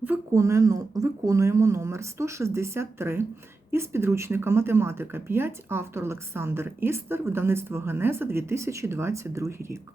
Но- Виконуємо номер 163 із підручника Математика 5, автор Олександр Істер, видавництво Генеза 2022 рік.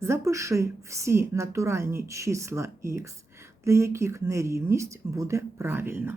Запиши всі натуральні числа х, для яких нерівність буде правильна.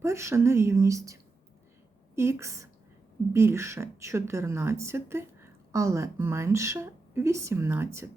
Перша нерівність х більше 14, але менше 18.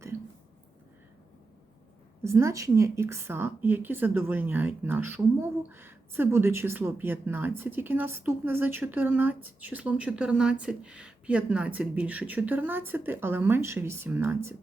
Значення х, які задовольняють нашу умову, це буде число 15, яке наступне за 14, числом 14, 15 більше 14, але менше 18,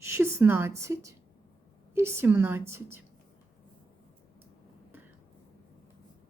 16 і 17.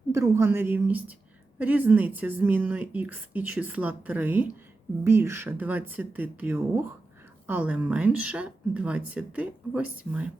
Друга нерівність. Різниця змінної х і числа 3 більше 23, але менше 28.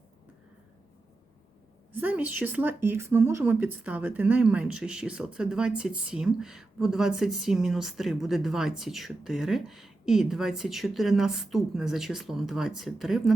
Замість числа х ми можемо підставити найменше чисел це 27, бо 27 мінус 3 буде 24, і 24 наступне за числом 23 в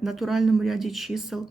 натуральному ряді чисел.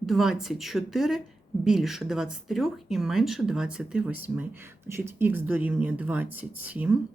24 більше 23 і менше 28. Значить, х дорівнює 27.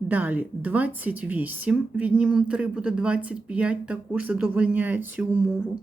Далі 28, віднімемо 3 буде 25, також задовольняє цю умову.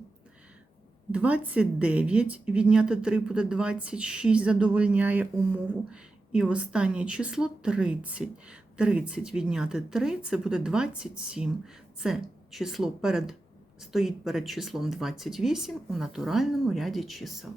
29 відняти 3 буде 26, задовольняє умову. І останнє число 30. 30 відняти 3 це буде 27. Це число перед, стоїть перед числом 28 у натуральному ряді чисел.